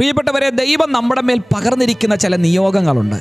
പ്രിയപ്പെട്ടവരെ ദൈവം നമ്മുടെ മേൽ പകർന്നിരിക്കുന്ന ചില നിയോഗങ്ങളുണ്ട്.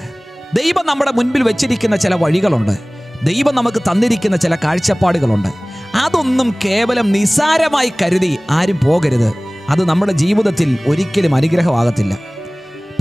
ദൈവം നമ്മുടെ മുൻപിൽ വെച്ചിരിക്കുന്ന ചില വഴികളുണ്ട്. ദൈവം നമുക്ക് തന്നിരിക്കുന്ന ചില കാഴ്ചപ്പാടുകളുണ്ട്. അതൊന്നും കേവലം നിസാരമായി കരുതി ആരും പോകരുത്. അത് നമ്മുടെ ജീവിതത്തിൽ ഒരിക്കലും അനുഗ്രഹമാകത്തില്ല.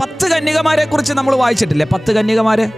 പത്ത് കന്യകമാരെ കുറിച്ച് നമ്മൾ വായിച്ചിട്ടില്ലേ? പത്ത് കന്യകമാര്?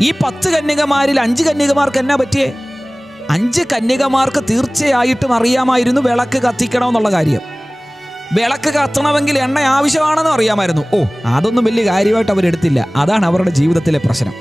ഈ പത്ത് കന്യകമാരിൽ അഞ്ച് കന്യകമാർക്ക് എന്നാ പറ്റിയേ? അഞ്ച് കന്യകമാർക്ക് തീർച്ചയായിട്ടും അറിയാമായിരുന്നു വിളക്ക് കത്തിക്കണമെന്നുള്ള കാര്യം. വിളക്ക് കത്തണമെങ്കിൽ എണ്ണ ആവശ്യമാണെന്ന് അറിയാമായിരുന്നു. ഓ അതൊന്നും വലിയ കാര്യമായിട്ട് അവരെടുത്തില്ല. അതാണ് അവരുടെ ജീവിതത്തിലെ പ്രശ്നം.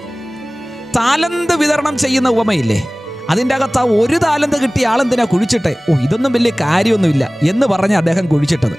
താലന്ത് വിതരണം ചെയ്യുന്ന ഉപമയില്ലേ അതിന്റെ അകത്ത് ആ ഒരു താലന്ത് കിട്ടിയ ആളെന്തിനാ കുഴിച്ചിട്ടെ? ഓ ഇതൊന്നും വലിയ കാര്യമൊന്നുമില്ല എന്ന് പറഞ്ഞ് അദ്ദേഹം കുഴിച്ചിട്ടത്.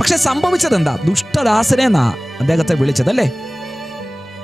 പക്ഷെ സംഭവിച്ചത് എന്താ ദുഷ്ടദാസനെന്നാ അദ്ദേഹത്തെ വിളിച്ചതല്ലേ?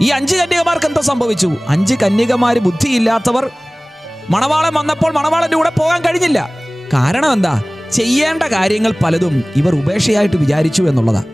ഈ അഞ്ച് കന്യകമാർക്ക് എന്തോ സംഭവിച്ചു? അഞ്ച് കന്യകമാര് ബുദ്ധിയില്ലാത്തവർ മണവാളം വന്നപ്പോൾ മണവാളന്റെ കൂടെ പോകാൻ കഴിഞ്ഞില്ല. കാരണം എന്താ? ചെയ്യേണ്ട കാര്യങ്ങൾ പലതും ഇവർ ഉപേക്ഷയായിട്ട് വിചാരിച്ചു എന്നുള്ളതാണ്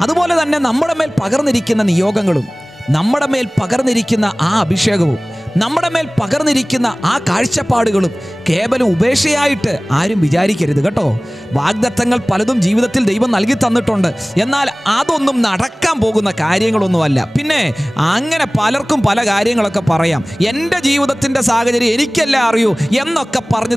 അതുപോലെ തന്നെ നമ്മുടെ മേൽ പകർന്നിരിക്കുന്ന നിയോഗങ്ങളും നമ്മുടെ മേൽ പകർന്നിരിക്കുന്ന ആ അഭിഷേകവും നമ്മുടെ മേൽ പകർന്നിരിക്കുന്ന ആ കാഴ്ചപ്പാടുകളും കേവലം ഉപേക്ഷയായിട്ട് ആരും വിചാരിക്കരുത് കേട്ടോ. വാഗ്ദത്തങ്ങൾ പലതും ജീവിതത്തിൽ ദൈവം നൽകി തന്നിട്ടുണ്ട്. എന്നാൽ അതൊന്നും നടക്കാൻ പോകുന്ന കാര്യങ്ങളൊന്നുമല്ല. പിന്നെ അങ്ങനെ പലർക്കും പല കാര്യങ്ങളൊക്കെ പറയാം. എന്റെ ജീവിതത്തിന്റെ സാഹചര്യം എനിക്കല്ല അറിയൂ എന്നൊക്കെ പറഞ്ഞ്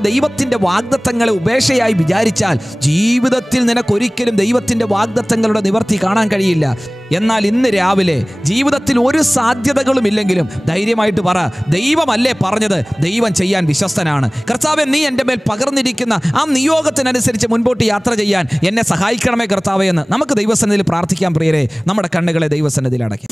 ദൈവത്തിന്റെ വാഗ്ദത്തങ്ങളെ ഉപേക്ഷയായി വിചാരിച്ചാൽ ജീവിതത്തിൽ നിനക്കൊരിക്കലും ദൈവത്തിന്റെ വാഗ്ദത്തങ്ങളുടെ നിവർത്തി കാണാൻ കഴിയില്ല. എന്നാൽ ഇന്ന് രാവിലെ ജീവിതത്തിൽ ഒരു സാധ്യതകളും ഇല്ലെങ്കിലും ധൈര്യമായിട്ട് പറ. ദൈവമല്ലേ പറഞ്ഞത്? ദൈവം ചെയ്യാൻ വിശ്വസ്തനാണ്. കർത്താവെ നീ എന്റെ മേൽ പകർന്നിരിക്കുന്ന ആ നിയോഗത്തിനനുസരിച്ച് മുൻപോട്ട് യാത്ര ചെയ്യാൻ എന്നെ സഹായിക്കണമേ കർത്താവേ എന്ന് നമുക്ക് ദൈവസന്നിധിയിൽ പ്രാർത്ഥിക്കാൻ പ്രിയരെ. നമ്മുടെ കണ്ണുകളെ ദൈവസന്നിധിയിൽ അടയ്ക്കാം.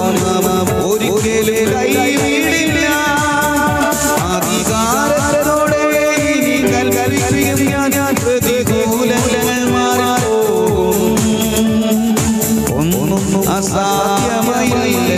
ഒരിക്കലും കൈവിടില്ല അധികാരത്തോടെ ഇനി കൽപ്പിക്കും ഞാൻ പ്രതികൂലങ്ങൾ മാറിപ്പോകും. ഒന്നും അസാധ്യമായില്ല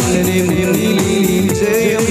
ജയം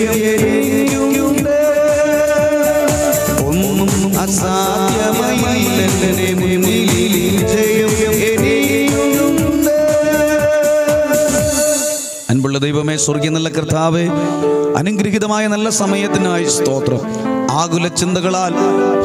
ഒന്നും അസാധ്യമായില്ല അൻപുള്ള ദൈവമേ സ്വർഗീയ നല്ല കർത്താവേ അനുഗ്രഹീതമായ നല്ല സമയത്തിനായി സ്തോത്രം. ആകുല ചിന്തകളാൽ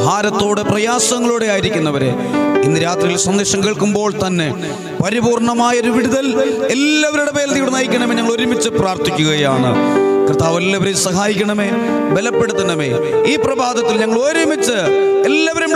ഭാരത്തോടെ പ്രയാസങ്ങളോടെ ആയിരിക്കുന്നവരെ ഇന്ന് രാത്രിയിൽ സന്ദേശം കേൾക്കുമ്പോൾ തന്നെ പരിപൂർണമായ ഒരു വിടുതൽ എല്ലാവരുടെ പേരിൽ ഇവിടെ നയിക്കണമേ ഞങ്ങൾ ഒരുമിച്ച് പ്രാർത്ഥിക്കുകയാണ്. കർത്താവ് എല്ലാവരെയും സഹായിക്കണമേ ബലപ്പെടുത്തണമേ. ഈ പ്രഭാതത്തിൽ ഞങ്ങൾ ഒരുമിച്ച്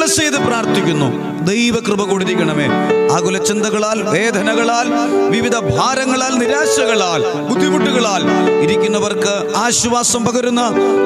ബ്ലസ് ചെയ്ത് പ്രാർത്ഥിക്കുന്നു. ദൈവകൃപ കൊടുത്തിരിക്കണമേ ആകുല ചിന്തകളാൽ വേദനകളാൽ വിവിധ ഭാരങ്ങളാൽ നിരാശകളാൽ ബുദ്ധിമുട്ടുകളാൽ ഇരിക്കുന്നവർക്ക് ആശ്വാസം പകരുന്ന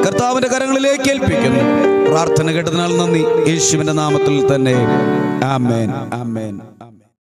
കർത്താവിന്റെ കരങ്ങളിലേക്ക് ഏൽപ്പിക്കുന്നു. പ്രാർത്ഥന കേട്ടതിനാൽ നന്ദി. യേശുവിന്റെ നാമത്തിൽ തന്നെ. ആമേൻ. ആമേൻ.